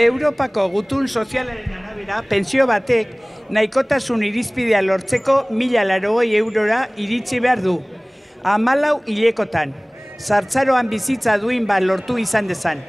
Europako gutun sozialaren arabera, pensio batek nahikotasun irizpidea lortzeko mila larogoi eurora iritsi behar du. Amalau hilekotan, zartzaroan bizitza duin bat lortu izan dezan.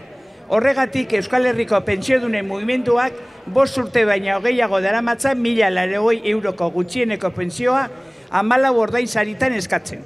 Horregatik Euskal Herriko pensiodunen mugimenduak bost urte baina hogeiago daramatza mila larogoi euroko gutxieneko pensioa amalau ordain saritan eskatzen.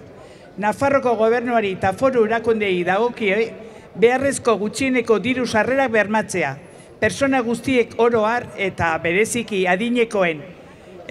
Nafarroko gobernuari eta foru erakundei dagokie beharrezko gutxieneko diru sarrerak bermatzea, persona guztiek oroar eta bereziki adinekoen.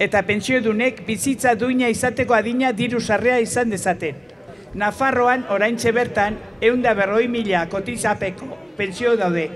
Eta pentsiodunek bizitza duina izateko adina diru sarrea izan dezaten. Nafarroan oraintxe bertan eunda berroi mila kotizapeko pentsio daude.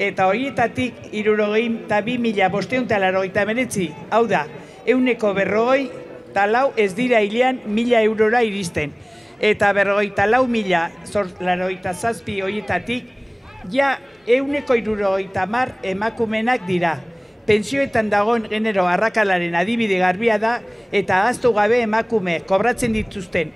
Eta horietatik irurogei eta bi mila bosteun talaroi eta menetzi, hau da, euneko berrogoi talau ez dira hilean mila eurora iristen. Eta berrogei talau mila zorlaroi eta zazpi horietatik ja euneko irurogei tamar emakumenak dira. Pentsioetan dagoen genero arrakalaren adibide garbia da eta aztu gabe emakume kobratzen dituzten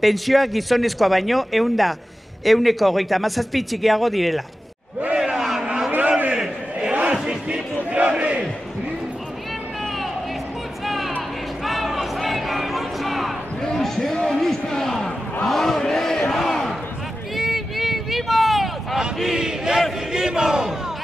pentsioak gizonezkoa baino eunda euneko goita mazazpi txikiago direla.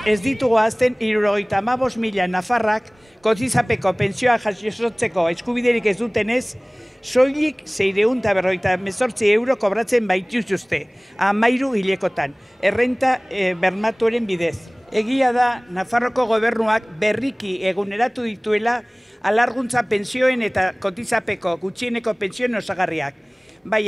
Ez ditugu azten irurogeita amabos mila nafarrak kotizapeko pentsioa jasotzeko eskubiderik ez dutenez, soilik zeireun eta berroita mezortzi euro kobratzen baituzuzte, amairu hilekotan, errenta e, bermatuaren bidez. Egia da, Nafarroko gobernuak berriki eguneratu dituela alarguntza pensioen eta kotizapeko gutxieneko pensioen osagarriak. Bai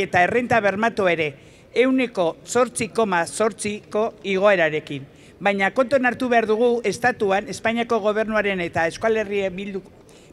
eta errenta bermatu ere, euneko sortzi koma sortziko igoerarekin baina konton hartu behar dugu estatuan, Espainiako gobernuaren eta Eskual Herria bildu,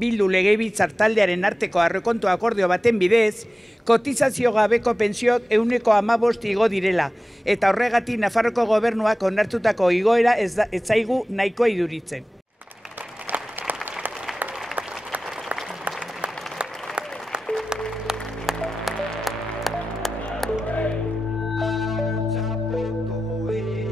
bildu legebitzar taldearen arteko arrekontu akordio baten bidez, kotizazio gabeko pensioak euneko amabost igo direla, eta horregatik Nafarroko gobernuak onartutako igoera ez, da, ez zaigu nahikoa iduritzen.